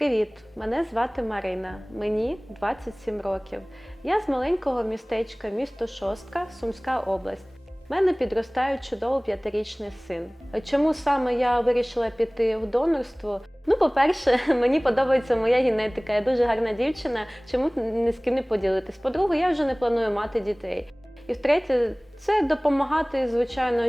Привіт! Мене звати Марина. Мені 27 років. Я з маленького містечка, місто Шостка, Сумська область. У мене підростає чудовий п'ятирічний син. Чому саме я вирішила піти в донорство? Ну, по-перше, мені подобається моя генетика. Я дуже гарна дівчина. Чому ні з ким не поділитись? По-друге, я вже не планую мати дітей. І втретє, це допомагати, звичайно,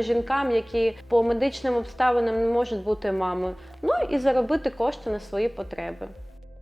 жінкам, які по медичним обставинам не можуть бути мамою. Ну і заробити кошти на свої потреби.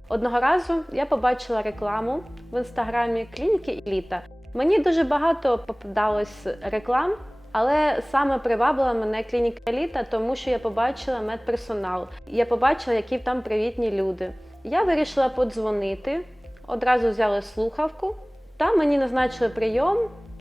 Одного разу я побачила рекламу в інстаграмі клініки Еліта. Мені дуже багато попадалось реклам, але саме привабила мене клініка Еліта, тому що я побачила медперсонал. Я побачила, які там привітні люди. Я вирішила подзвонити, одразу взяли слухавку, та мені назначили прийом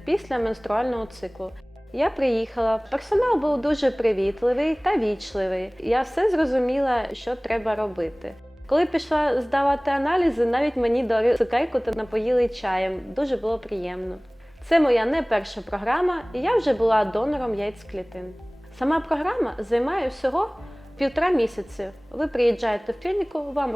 після менструального циклу. Я приїхала, персонал був дуже привітливий та вічливий. Я все зрозуміла, що треба робити. Коли пішла здавати аналізи, навіть мені дали цукерку та напоїли чаєм. Дуже було приємно. Це моя не перша програма, і я вже була донором яйцеклітин. Сама програма займає всього півтора місяці. Ви приїжджаєте в клініку, вам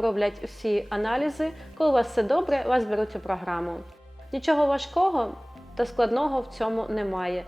роблять всі аналізи. Коли у вас все добре, вас беруть у програму. Нічого важкого та складного в цьому немає.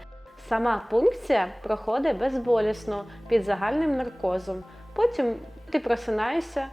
Сама пункція проходить безболісно під загальним наркозом. Потім ти просинаєшся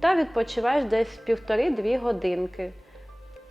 та відпочиваєш десь півтори-дві годинки.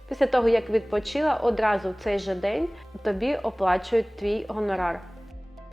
Після того, як відпочила, одразу в цей же день тобі оплачують твій гонорар.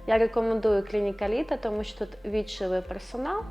Я рекомендую клініка літа, тому що тут відчливий персонал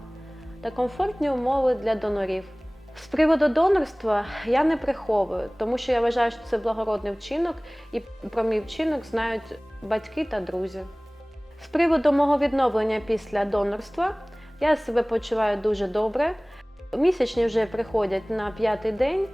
та комфортні умови для донорів. З приводу донорства я не приховую, тому що я вважаю, що це благородний вчинок, і про мій вчинок знають батьки та друзі. З приводу мого відновлення після донорства я себе почуваю дуже добре. Місячні вже приходять на п'ятий день,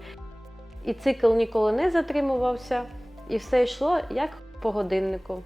і цикл ніколи не затримувався, і все йшло як по годиннику.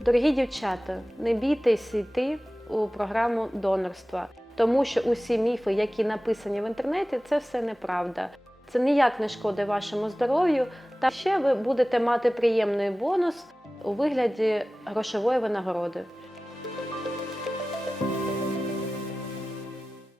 Дорогі дівчата, не бійтесь йти у програму донорства, тому що усі міфи, які написані в інтернеті, це все неправда. Це ніяк не шкодить вашому здоров'ю, та ще ви будете мати приємний бонус у вигляді грошової винагороди.